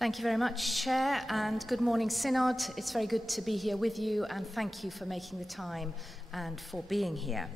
Thank you very much, Chair, and good morning, Synod. It's very good to be here with you, and thank you for making the time and for being here.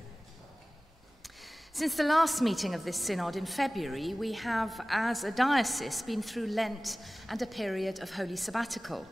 Since the last meeting of this Synod in February, we have, as a diocese, been through Lent and a period of Holy Sabbatical.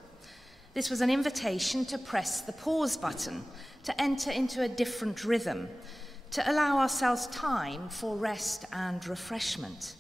This was an invitation to press the pause button, to enter into a different rhythm, to allow ourselves time for rest and refreshment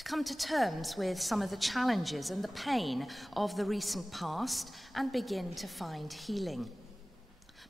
to come to terms with some of the challenges and the pain of the recent past and begin to find healing.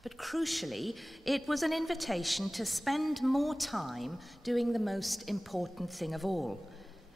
But crucially, it was an invitation to spend more time doing the most important thing of all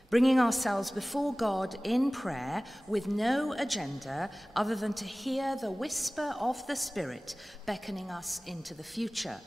bringing ourselves before God in prayer with no agenda other than to hear the whisper of the Spirit beckoning us into the future.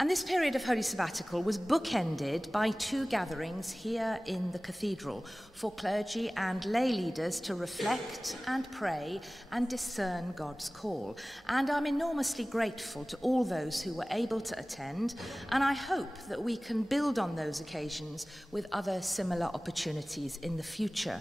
And this period of Holy Sabbatical was bookended by two gatherings here in the cathedral for clergy and lay leaders to reflect and pray and discern God's call. And I'm enormously grateful to all those who were able to attend, and I hope that we can build on those occasions with other similar opportunities in the future.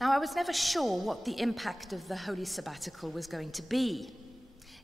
Now, I was never sure what the impact of the Holy Sabbatical was going to be.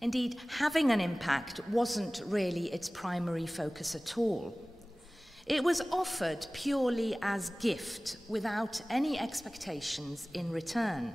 Indeed, having an impact wasn't really its primary focus at all. It was offered purely as gift without any expectations in return.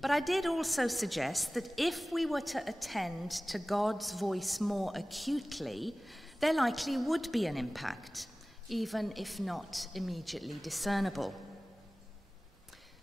But I did also suggest that if we were to attend to God's voice more acutely, there likely would be an impact, even if not immediately discernible.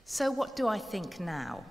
So, what do I think now?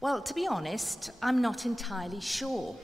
Well, to be honest, I'm not entirely sure.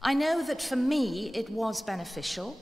I know that for me it was beneficial.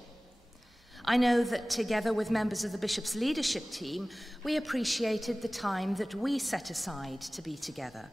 I know that together with members of the Bishop's leadership team, we appreciated the time that we set aside to be together.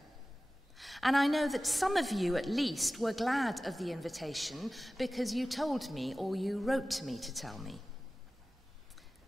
And I know that some of you, at least, were glad of the invitation because you told me or you wrote to me to tell me.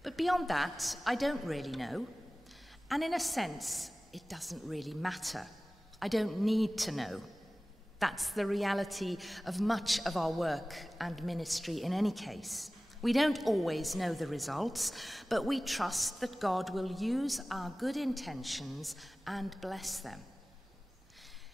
But beyond that, I don't really know. And in a sense, it doesn't really matter. I don't need to know. That's the reality of much of our work and ministry in any case. We don't always know the results, but we trust that God will use our good intentions and bless them.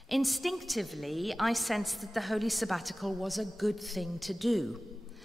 Instinctively, I sensed that the Holy Sabbatical was a good thing to do,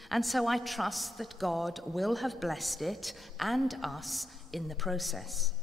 and so I trust that God will have blessed it and us in the process.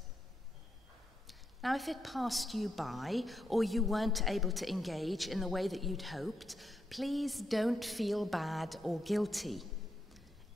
Now, if it passed you by or you weren't able to engage in the way that you'd hoped, please don't feel bad or guilty.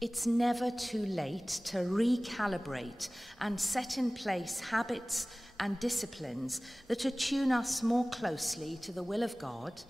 It's never too late to recalibrate and set in place habits and disciplines that attune us more closely to the will of God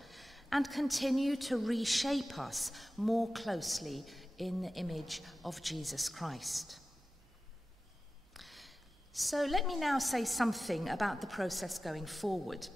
and continue to reshape us more closely in the image of Jesus Christ. So let me now say something about the process going forward.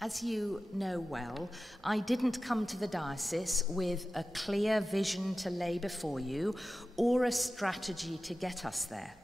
As you know well, I didn't come to the diocese with a clear vision to lay before you or a strategy to get us there.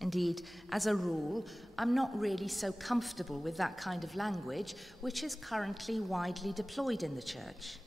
Indeed, as a rule, I'm not really so comfortable with that kind of language, which is currently widely deployed in the church.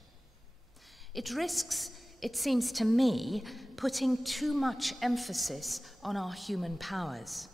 It risks it seems to me, putting too much emphasis on our human powers.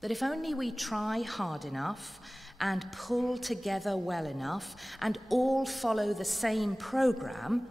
That if only we try hard enough and pull together well enough and all follow the same program,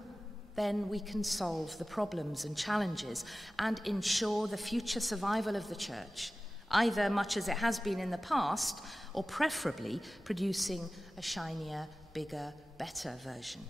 then we can solve the problems and challenges and ensure the future survival of the church, either much as it has been in the past or preferably producing a shinier, bigger, better version.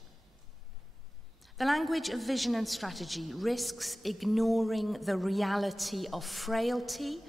The language of vision and strategy risks ignoring the reality of frailty,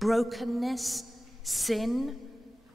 brokenness, sin,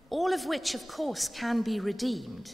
all of which, of course, can be redeemed.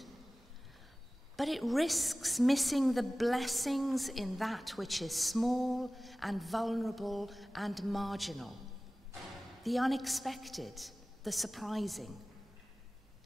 But it risks missing the blessings in that which is small and vulnerable and marginal, the unexpected, the surprising.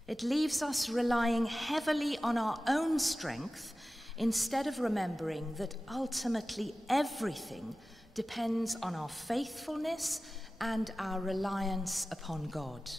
It leaves us relying heavily on our own strength instead of remembering that ultimately everything depends on our faithfulness and our reliance upon God.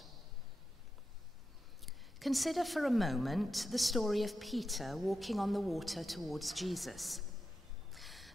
Consider for a moment the story of Peter walking on the water towards Jesus.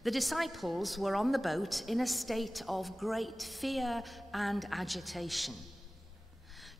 The disciples were on the boat in a state of great fear and agitation.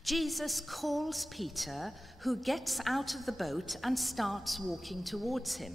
Jesus calls Peter, who gets out of the boat and starts walking towards him.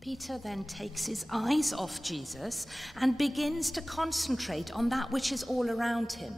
Peter then takes his eyes off Jesus and begins to concentrate on that which is all around him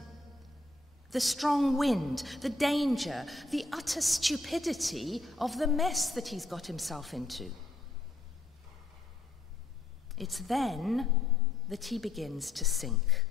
the strong wind, the danger, the utter stupidity of the mess that he's got himself into. It's then that he begins to sink.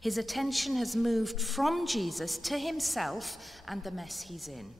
His attention has moved from Jesus to himself and the mess he's in.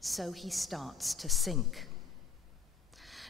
So he starts to sink.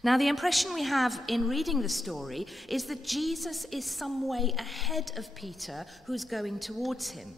Now, the impression we have in reading the story is that Jesus is some way ahead of Peter, who's going towards him.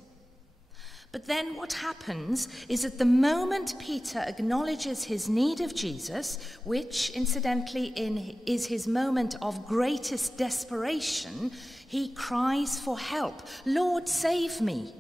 But then what happens is that the moment Peter acknowledges his need of Jesus, which incidentally in, is his moment of greatest desperation, he cries for help Lord, save me.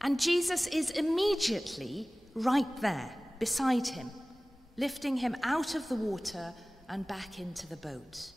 And Jesus is immediately right there beside him, lifting him out of the water and back into the boat.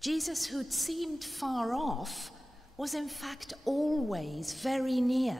Jesus, who'd seemed far off, was in fact always very near.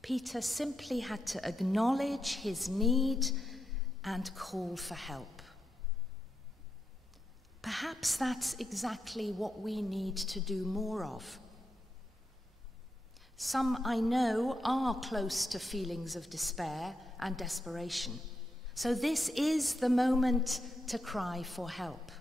Peter simply had to acknowledge his need and call for help. Perhaps that's exactly what we need to do more of. Some I know are close to feelings of despair and desperation. So, this is the moment to cry for help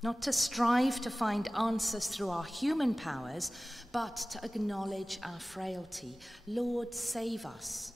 not to strive to find answers through our human powers, but to acknowledge our frailty. Lord, save us.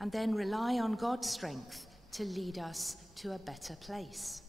And then rely on God's strength to lead us to a better place.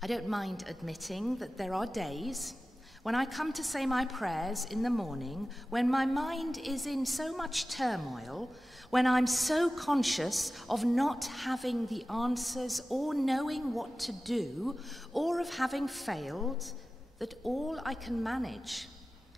I don't mind admitting that there are days when I come to say my prayers in the morning when my mind is in so much turmoil when I'm so conscious of not having the answers or knowing what to do or of having failed, that all I can manage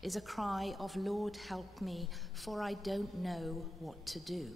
is a cry of, Lord, help me, for I don't know what to do.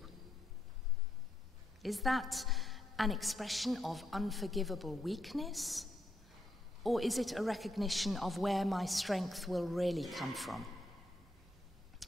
Is that an expression of unforgivable weakness? Or is it a recognition of where my strength will really come from?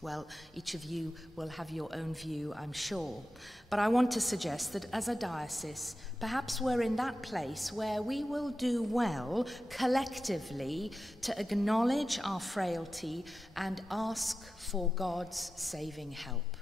Well, each of you will have your own view, I'm sure. But I want to suggest that as a diocese, perhaps we're in that place where we will do well collectively to acknowledge our frailty and ask for God's saving help.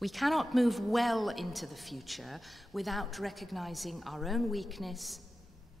We cannot move well into the future without recognizing our own weakness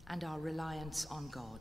and our reliance on God.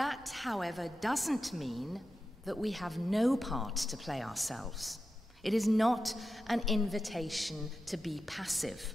That, however, doesn't mean that we have no part to play ourselves. It is not an invitation to be passive.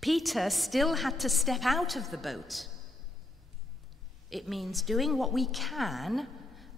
Peter still had to step out of the boat. It means doing what we can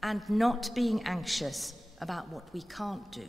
and not being anxious about what we can't do.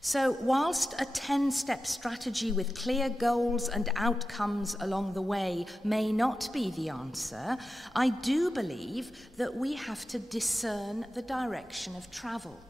So, whilst a 10 step strategy with clear goals and outcomes along the way may not be the answer, I do believe that we have to discern the direction of travel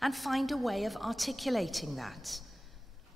and find a way of articulating that,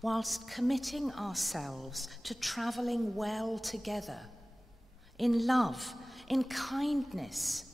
whilst committing ourselves to travelling well together, in love, in kindness,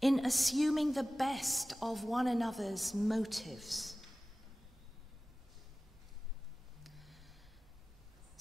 in assuming the best of one another's motives.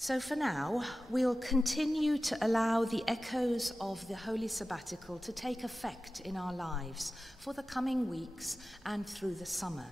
So for now, we'll continue to allow the echoes of the Holy Sabbatical to take effect in our lives for the coming weeks and through the summer.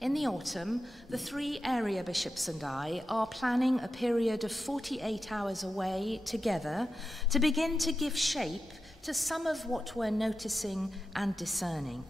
In the autumn, the three area bishops and I are planning a period of 48 hours away together to begin to give shape to some of what we're noticing and discerning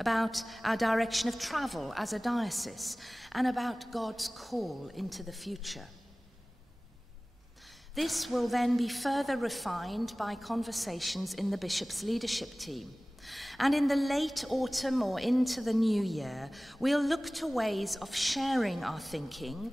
about our direction of travel as a diocese, and about God's call into the future. This will then be further refined by conversations in the bishop's leadership team. And in the late autumn or into the new year, we'll look to ways of sharing our thinking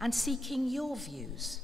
and seeking your views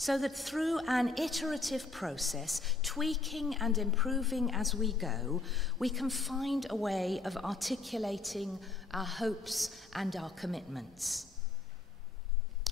so that through an iterative process, tweaking and improving as we go, we can find a way of articulating our hopes, and our commitments.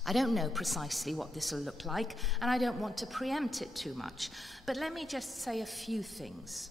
I don't know precisely what this will look like, and I don't want to preempt it too much, but let me just say a few things.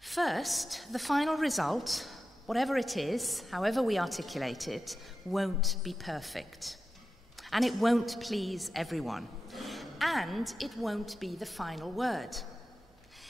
First, the final result, whatever it is, however we articulate it, won't be perfect. And it won't please everyone. And it won't be the final word.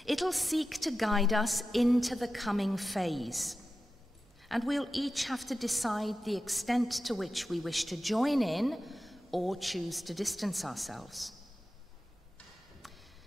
It'll seek to guide us into the coming phase. And we'll each have to decide the extent to which we wish to join in or choose to distance ourselves.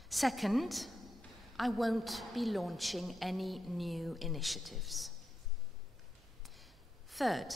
Second, I won't be launching any new initiatives. Third,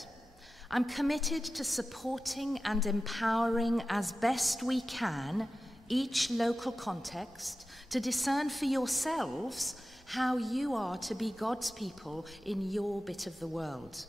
I'm committed to supporting and empowering as best we can each local context to discern for yourselves how you are to be God's people in your bit of the world.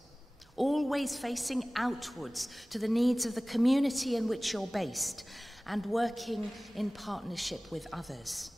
Always facing outwards to the needs of the community in which you're based and working in partnership with others.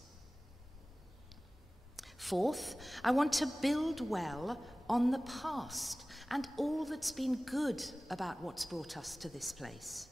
Fourth, I want to build well on the past and all that's been good about what's brought us to this place.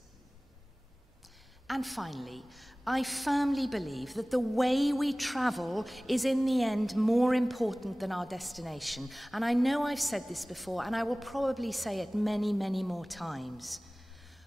And finally, I firmly believe that the way we travel is in the end more important than our destination. And I know I've said this before, and I will probably say it many, many more times.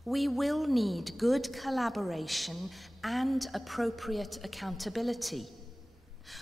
We will need good collaboration and appropriate accountability.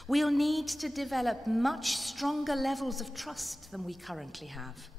We'll need to develop much stronger levels of trust than we currently have.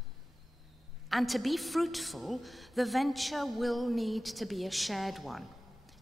And to be fruitful, the venture will need to be a shared one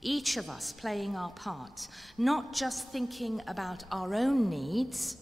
each of us playing our part, not just thinking about our own needs,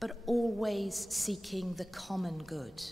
but always seeking the common good.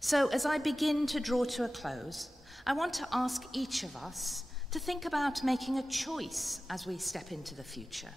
So, as I begin to draw to a close, I want to ask each of us to think about making a choice as we step into the future.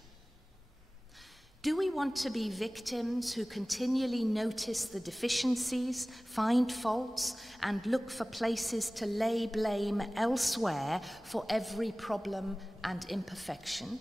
Do we want to be victims who continually notice the deficiencies, find faults, and look for places to lay blame elsewhere for every problem and imperfection?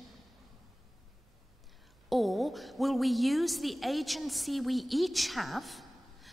Or will we use the agency we each have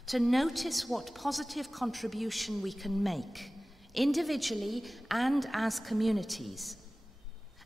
to notice what positive contribution we can make, individually and as communities?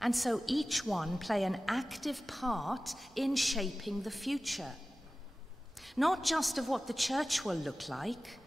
And so each one play an active part in shaping the future. Not just of what the church will look like,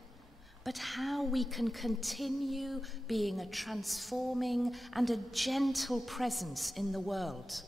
but how we can continue being a transforming and a gentle presence in the world.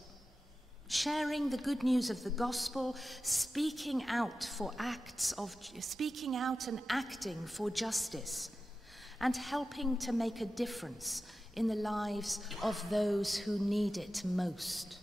Sharing the good news of the gospel, speaking out for acts of speaking out and acting for justice, and helping to make a difference in the lives of those who need it most.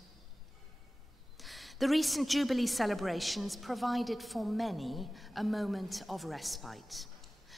The recent Jubilee celebrations provided for many a moment of respite,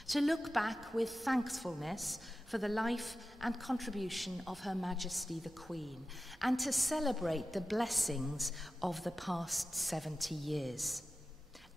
to look back with thankfulness for the life and contribution of Her Majesty the Queen, and to celebrate the blessings of the past 70 years.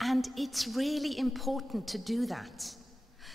And it's really important to do that,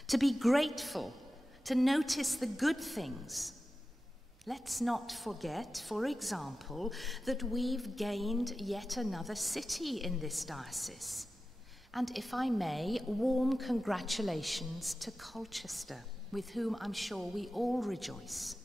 to be grateful, to notice the good things Let's not forget, for example, that we've gained yet another city in this diocese. And if I may, warm congratulations to Colchester, with whom I'm sure we all rejoice.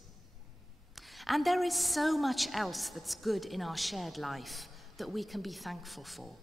And there is so much else that's good in our shared life that we can be thankful for.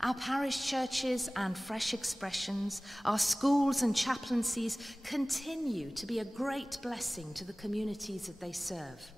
Our parish churches and fresh expressions, our schools and chaplaincies continue to be a great blessing to the communities that they serve.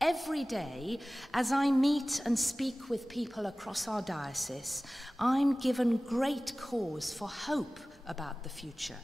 Every day, as I meet and speak with people across our diocese, I'm given great cause for hope about the future.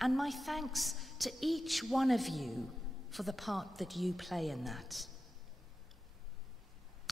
And my thanks to each one of you for the part that you play in that.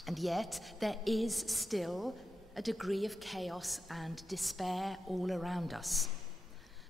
And yet, there is still a degree of chaos and despair all around us.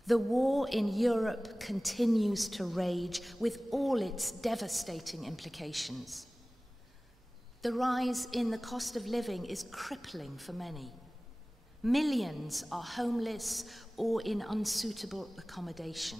The war in Europe continues to rage with all its devastating implications. The rise in the cost of living is crippling for many. Millions are homeless or in unsuitable accommodation.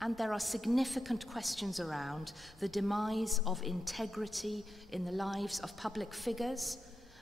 And there are significant questions around the demise of integrity in the lives of public figures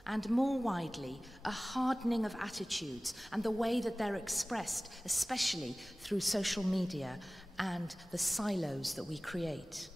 and more widely, a hardening of attitudes and the way that they're expressed, especially through social media and the silos that we create.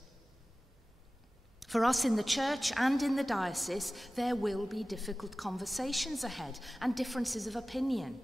For us in the church and in the diocese, there will be difficult conversations ahead and differences of opinion.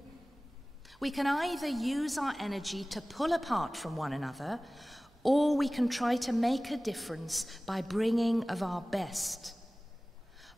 We can either use our energy to pull apart from one another, or we can try to make a difference by bringing of our best,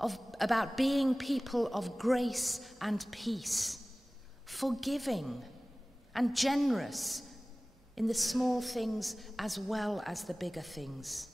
of, about being people of grace and peace, forgiving and generous in the small things as well as the bigger things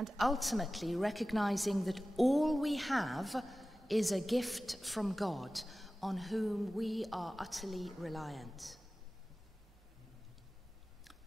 and ultimately recognizing that all we have is a gift from God on whom we are utterly reliant.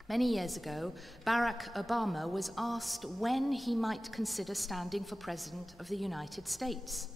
Many years ago, Barack Obama was asked when he might consider standing for President of the United States.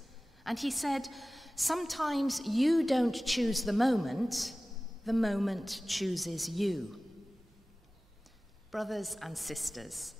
And he said, Sometimes you don't choose the moment, the moment chooses you. Brothers and sisters,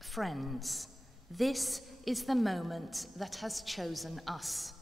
Friends, this is the moment that has chosen us.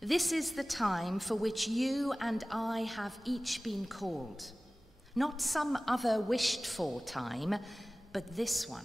This is the time for which you and I have each been called. Not some other wished for time, but this one.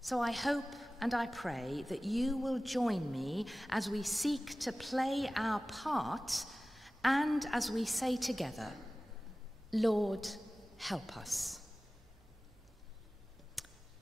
So I hope and I pray that you will join me as we seek to play our part and as we say together, Lord, help us.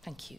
Thank you.